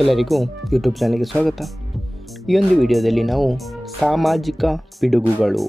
ಎಲ್ಲರಿಗೂ ಯೂಟ್ಯೂಬ್ ಚಾನಲ್ಗೆ ಸ್ವಾಗತ. ಈ ಒಂದು ವಿಡಿಯೋದಲ್ಲಿ ನಾವು ಸಾಮಾಜಿಕ ಪಿಡುಗುಗಳು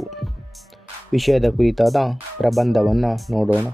ವಿಷಯದ ಕುರಿತಾದ ಪ್ರಬಂಧವನ್ನು ನೋಡೋಣ.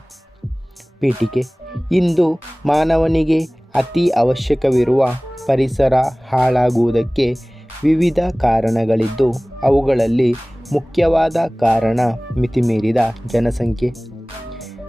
ಪೀಠಿಕೆ, ಇಂದು ಮಾನವನಿಗೆ ಅತಿ ಅವಶ್ಯಕವಿರುವ ಪರಿಸರ ಹಾಳಾಗುವುದಕ್ಕೆ ವಿವಿಧ ಕಾರಣಗಳಿದ್ದು, ಅವುಗಳಲ್ಲಿ ಮುಖ್ಯವಾದ ಕಾರಣ ಮಿತಿಮೀರಿದ ಜನಸಂಖ್ಯೆ.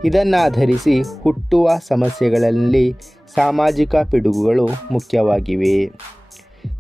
ಇದನ್ನಾಧರಿಸಿ ಹುಟ್ಟುವ ಸಮಸ್ಯೆಗಳಲ್ಲಿ ಸಾಮಾಜಿಕ ಪಿಡುಗುಗಳು ಮುಖ್ಯವಾಗಿವೆ.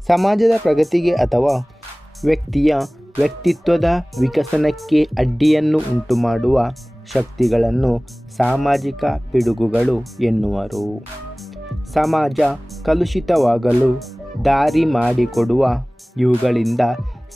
ಸಮಾಜದ ಪ್ರಗತಿಗೆ ಅಥವಾ ವ್ಯಕ್ತಿಯ ವ್ಯಕ್ತಿತ್ವದ ವಿಕಸನಕ್ಕೆ ಅಡ್ಡಿಯನ್ನು ಉಂಟುಮಾಡುವ ಶಕ್ತಿಗಳನ್ನು ಸಾಮಾಜಿಕ ಪಿಡುಗುಗಳು ಎನ್ನುವರು. ಸಮಾಜ ಕಲುಷಿತವಾಗಲು ದಾರಿ ಮಾಡಿಕೊಡುವ ಇವುಗಳಿಂದ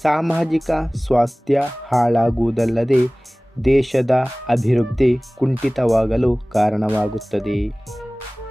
ಸಾಮಾಜಿಕ ಸ್ವಾಸ್ಥ್ಯ ಹಾಳಾಗುವುದಲ್ಲದೆ ದೇಶದ ಅಭಿವೃದ್ಧಿ ಕುಂಠಿತವಾಗಲು ಕಾರಣವಾಗುತ್ತದೆ.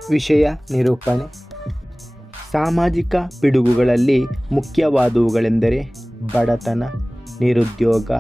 ವಿಷಯ ನಿರೂಪಣೆ. ಸಾಮಾಜಿಕ ಪಿಡುಗುಗಳಲ್ಲಿ ಮುಖ್ಯವಾದವುಗಳೆಂದರೆ ಬಡತನ, ನಿರುದ್ಯೋಗ,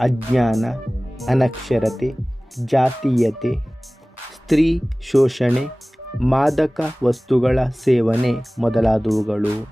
ಅಜ್ಞಾನ, ಅನಕ್ಷರತೆ, ಜಾತೀಯತೆ, ಸ್ತ್ರೀ ಶೋಷಣೆ, ಮಾದಕ ವಸ್ತುಗಳ ಸೇವನೆ ಮೊದಲಾದವುಗಳು.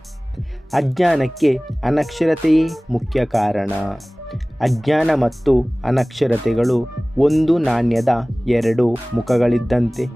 ಅಜ್ಞಾನಕ್ಕೆ ಅನಕ್ಷರತೆಯೇ ಮುಖ್ಯ ಕಾರಣ. ಅಜ್ಞಾನ ಮತ್ತು ಅನಕ್ಷರತೆಗಳು ಒಂದು ನಾಣ್ಯದ ಎರಡು ಮುಖಗಳಿದ್ದಂತೆ.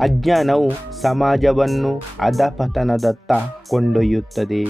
ಅಜ್ಞಾನವು ಸಮಾಜವನ್ನು ಅಧಪತನದತ್ತ ಕೊಂಡೊಯ್ಯುತ್ತದೆ.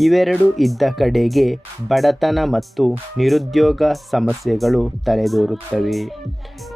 ಇವೆರಡು ಇದ್ದ ಕಡೆಗೆ ಬಡತನ ಮತ್ತು ನಿರುದ್ಯೋಗ ಸಮಸ್ಯೆಗಳು ತಲೆದೋರುತ್ತವೆ.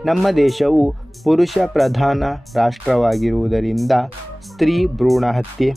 ನಮ್ಮ ದೇಶವು ಪುರುಷ ಪ್ರಧಾನ ರಾಷ್ಟ್ರವಾಗಿರುವುದರಿಂದ ಸ್ತ್ರೀ ಭ್ರೂಣ ಹತ್ಯೆ,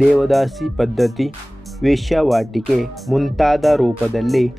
ದೇವದಾಸಿ ಪದ್ಧತಿ ವೇಶ್ಯಾವಾಟಿಕೆ ಮುಂತಾದ ರೂಪದಲ್ಲಿ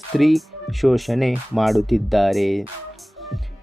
ಸ್ತ್ರೀ ಶೋಷಣೆ ಮಾಡುತ್ತಿದ್ದಾರೆ.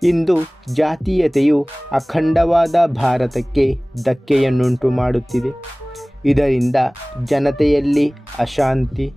ಇಂದು ಜಾತೀಯತೆಯು ಅಖಂಡವಾದ ಭಾರತಕ್ಕೆ ಧಕ್ಕೆಯನ್ನುಂಟು ಮಾಡುತ್ತಿದೆ. ಇದರಿಂದ ಜನತೆಯಲ್ಲಿ ಅಶಾಂತಿ,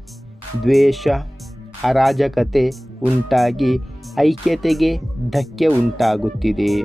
ದ್ವೇಷ, ಅರಾಜಕತೆ ಉಂಟಾಗಿ ಐಕ್ಯತೆಗೆ ಧಕ್ಕೆ ಉಂಟಾಗುತ್ತಿದೆ.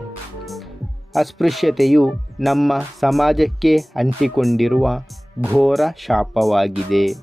ಅಸ್ಪೃಶ್ಯತೆಯು ನಮ್ಮ ಸಮಾಜಕ್ಕೆ ಅಂಟಿಕೊಂಡಿರುವ ಘೋರ ಶಾಪವಾಗಿದೆ.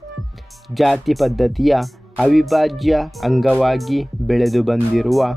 ಜಾತಿ ಪದ್ಧತಿಯ ಅವಿಭಾಜ್ಯ ಅಂಗವಾಗಿ ಬೆಳೆದು ಬಂದಿರುವ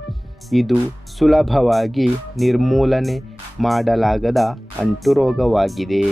ಇದು ಸುಲಭವಾಗಿ ನಿರ್ಮೂಲನೆ ಮಾಡಲಾಗದ ಅಂಟುರೋಗವಾಗಿದೆ.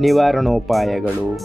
ನಿವಾರಣೋಪಾಯಗಳು.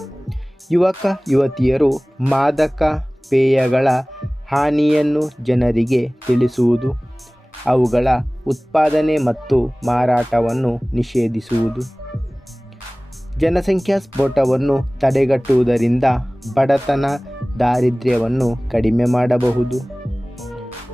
ಯುವಕ, ಯುವತಿಯರು ಮಾದಕ ಪೇಯಗಳ ಹಾನಿಯನ್ನು ಜನರಿಗೆ ತಿಳಿಸುವುದು, ಅವುಗಳ ಉತ್ಪಾದನೆ ಮತ್ತು ಮಾರಾಟವನ್ನು ನಿಷೇಧಿಸುವುದು. ಜನಸಂಖ್ಯಾ ಸ್ಫೋಟವನ್ನು ತಡೆಗಟ್ಟುವುದರಿಂದ ಬಡತನ ದಾರಿದ್ರ್ಯವನ್ನು ಕಡಿಮೆ ಮಾಡಬಹುದು.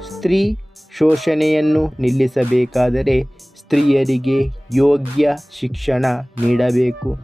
ಸ್ತ್ರೀ ಶೋಷಣೆಯನ್ನು ನಿಲ್ಲಿಸಬೇಕಾದರೆ ಸ್ತ್ರೀಯರಿಗೆ ಯೋಗ್ಯ ಶಿಕ್ಷಣ ನೀಡಬೇಕು.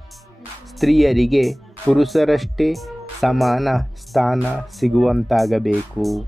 ಸ್ತ್ರೀಯರಿಗೆ ಪುರುಷರಷ್ಟೇ ಸಮಾನ ಸ್ಥಾನ ಸಿಗುವಂತಾಗಬೇಕು.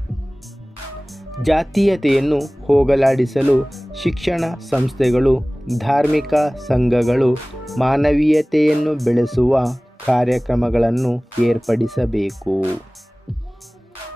ಜಾತೀಯತೆಯನ್ನು ಹೋಗಲಾಡಿಸಲು ಶಿಕ್ಷಣ ಸಂಸ್ಥೆಗಳು ಧಾರ್ಮಿಕ ಸಂಘಗಳು ಮಾನವೀಯತೆಯನ್ನು ಬೆಳೆಸುವ ಕಾರ್ಯಕ್ರಮಗಳನ್ನು ಏರ್ಪಡಿಸಬೇಕು.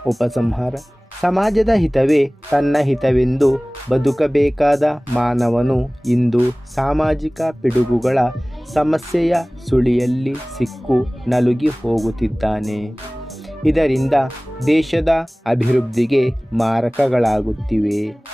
ಉಪಸಂಹಾರ. ಸಮಾಜದ ಹಿತವೇ ತನ್ನ ಹಿತವೆಂದು ಬದುಕಬೇಕಾದ ಮಾನವನು ಇಂದು ಸಾಮಾಜಿಕ ಪಿಡುಗುಗಳ ಸಮಸ್ಯೆಯ ಸುಳಿಯಲ್ಲಿ ಸಿಕ್ಕು ನಲುಗಿ ಹೋಗುತ್ತಿದ್ದಾನೆ. ಇದರಿಂದ ದೇಶದ ಅಭಿವೃದ್ಧಿಗೆ ಮಾರಕಗಳಾಗುತ್ತಿವೆ.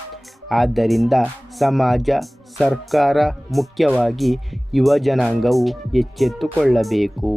ಆದ್ದರಿಂದ ಸಮಾಜ ಸರ್ಕಾರ ಮುಖ್ಯವಾಗಿ ಯುವ ಜನಾಂಗವು ಎಚ್ಚೆತ್ತುಕೊಳ್ಳಬೇಕು.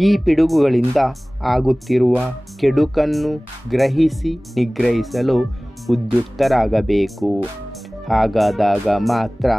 ಈ ಪಿಡುಗುಗಳಿಂದ ಆಗುತ್ತಿರುವ ಕೆಡುಕನ್ನು ಗ್ರಹಿಸಿ ನಿಗ್ರಹಿಸಲು ಉದ್ಯುಕ್ತರಾಗಬೇಕು. ಹಾಗಾದಾಗ ಮಾತ್ರ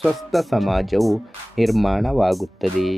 ಸ್ವಸ್ಥ ಸಮಾಜವು ನಿರ್ಮಾಣವಾಗುತ್ತದೆ.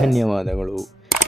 ಧನ್ಯವಾದಗಳು.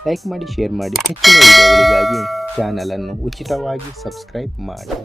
ಲೈಕ್ ಮಾಡಿ, ಶೇರ್ ಮಾಡಿ. ಹೆಚ್ಚಿನ ವಿಡಿಯೋಗಳಿಗಾಗಿ ಚಾನಲನ್ನು ಉಚಿತವಾಗಿ ಸಬ್ಸ್ಕ್ರೈಬ್ ಮಾಡಿ.